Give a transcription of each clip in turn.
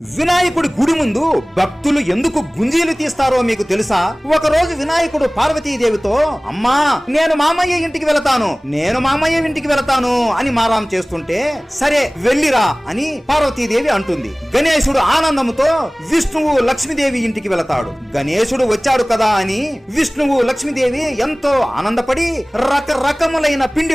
వినాయకుడి గుడి ముందు భక్తులు ఎందుకు గుంజీలు తీస్తారో మీకు తెలుసా? ఒకరోజు వినాయకుడు పార్వతీదేవితో అమ్మా నేను మామయ్య ఇంటికి వెళతాను నేను మామయ్య ఇంటికి వెళతాను అని మారాం చేస్తుంటే సరే వెళ్ళిరా అని పార్వతీదేవి అంటుంది. గణేశుడు ఆనందంతో విష్ణువు లక్ష్మీదేవి ఇంటికి వెళతాడు గణేశుడు వచ్చాడు కదా అని విష్ణువు లక్ష్మీదేవి ఎంతో ఆనందపడి రకరకములైన పిండి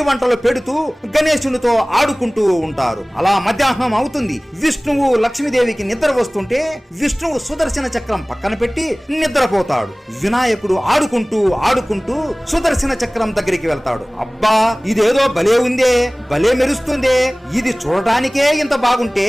వంటలు పెడుతూ గణేశునితో ఆడుకుంటూ ఉంటారు. అలా మధ్యాహ్నం అవుతుంది. విష్ణువు లక్ష్మీదేవికి నిద్ర వస్తుంటే విష్ణువు సుదర్శన చక్రం పక్కన పెట్టి నిద్రపోతాడు. వినాయకుడు ఆడుకుంటూ ఆడుకుంటూ సుదర్శన చక్రం దగ్గరికి వెళ్తాడు. అబ్బా ఇదేదో భలే ఉందే భలే మెరుస్తుందే ఇది చూడటానికే ఇంత బాగుంటే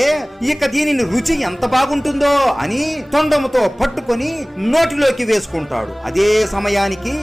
ఇక దీనిని రుచి ఎంత బాగుంటుందో అని తొండముతో పట్టుకొని నోటిలోకి వేసుకుంటాడు. అదే సమయానికి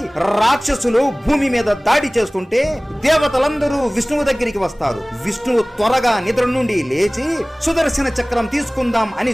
రాక్షసులు భూమి మీద దాడి చేస్తుంటే దేవతలందరూ విష్ణువు దగ్గరికి వస్తారు. విష్ణువు త్వరగా నిద్ర నుండి లేచి సుదర్శన చక్రం తీసుకుందాం అని